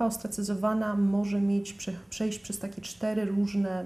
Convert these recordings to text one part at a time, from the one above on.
grupa ostracyzowana może mieć, przejść przez takie cztery różne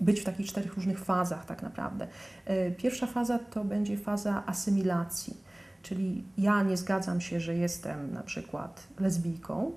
być w takich czterech różnych fazach tak naprawdę. E, pierwsza faza to będzie faza asymilacji, czyli ja nie zgadzam się, że jestem na przykład lesbijką,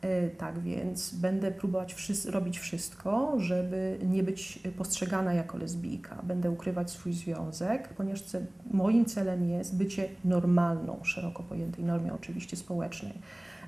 e, tak więc będę próbować wszys robić wszystko, żeby nie być postrzegana jako lesbijka. Będę ukrywać swój związek, ponieważ moim celem jest bycie normalną, szeroko pojętej normie oczywiście społecznej.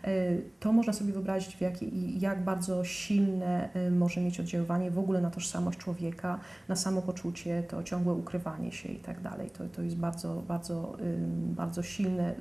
E, to można sobie wyobrazić, w jakie, jak bardzo silne e, może mieć oddziaływanie w ogóle na tożsamość człowieka, na samopoczucie, to ciągłe ukrywanie się i tak dalej. To, to jest bardzo, bardzo, bardzo silne,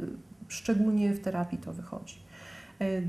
szczególnie w terapii to wychodzi.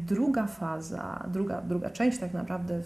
Druga faza, druga, druga część tak naprawdę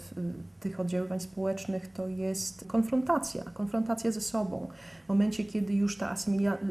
tych oddziaływań społecznych to jest konfrontacja, konfrontacja ze sobą. W momencie, kiedy już ta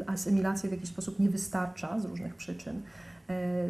asymilacja w jakiś sposób nie wystarcza z różnych przyczyn,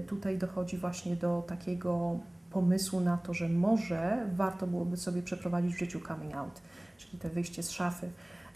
tutaj dochodzi właśnie do takiego pomysłu na to, że może warto byłoby sobie przeprowadzić w życiu coming out, czyli to wyjście z szafy,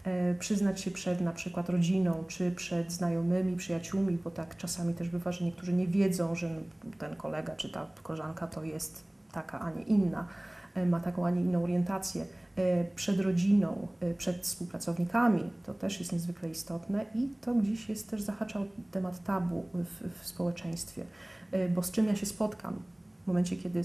e, przyznać się przed na przykład rodziną, czy przed znajomymi, przyjaciółmi, bo tak czasami też bywa, że niektórzy nie wiedzą, że ten kolega czy ta koleżanka to jest taka, a nie inna, e, ma taką, a nie inną orientację. E, przed rodziną, e, przed współpracownikami, to też jest niezwykle istotne i to gdzieś jest też zahaczał temat tabu w, w społeczeństwie, e, bo z czym ja się spotkam w momencie, kiedy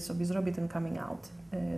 sobie zrobię ten coming out.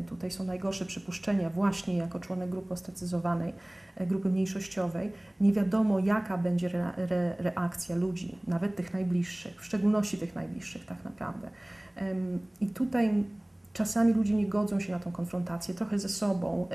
Tutaj są najgorsze przypuszczenia właśnie jako członek grupy ostracyzowanej, grupy mniejszościowej. Nie wiadomo, jaka będzie re, re, reakcja ludzi, nawet tych najbliższych, w szczególności tych najbliższych tak naprawdę. I tutaj Czasami ludzie nie godzą się na tą konfrontację, trochę ze sobą,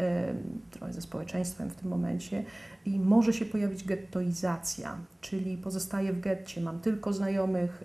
trochę ze społeczeństwem w tym momencie i może się pojawić gettoizacja, czyli pozostaję w getcie, mam tylko znajomych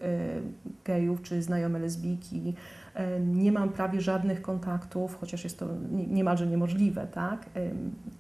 gejów czy znajome lesbijki, nie mam prawie żadnych kontaktów, chociaż jest to niemalże niemożliwe, tak?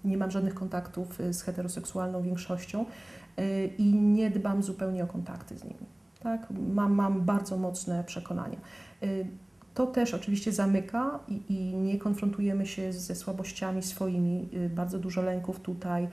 Nie mam żadnych kontaktów y, z heteroseksualną większością y, i nie dbam zupełnie o kontakty z nimi. Tak? Mam, mam bardzo mocne przekonania. To też oczywiście zamyka i, i, nie konfrontujemy się ze słabościami swoimi, y, bardzo dużo lęków tutaj.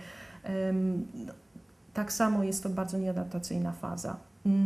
Tak samo jest to bardzo nieadaptacyjna faza.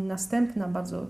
Następna, bardzo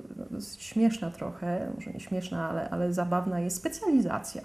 śmieszna trochę, może nie śmieszna, ale, ale zabawna jest specjalizacja.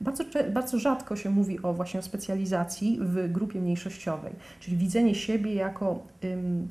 Bardzo, bardzo rzadko się mówi o właśnie specjalizacji w grupie mniejszościowej, czyli widzenie siebie jako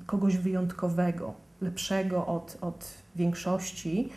kogoś wyjątkowego, lepszego od, od większości,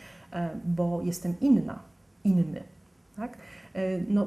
bo jestem inna, inny. Tak? E, no,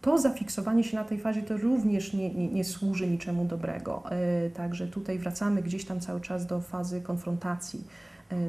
to zafiksowanie się na tej fazie to również nie, nie, nie, służy niczemu dobrego. E, także tutaj wracamy gdzieś tam cały czas do fazy konfrontacji,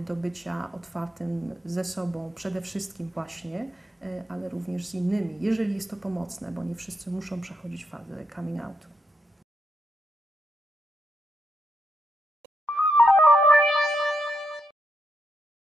do bycia otwartym ze sobą, przede wszystkim właśnie, ale również z innymi, jeżeli jest to pomocne, bo nie wszyscy muszą przechodzić fazę coming out.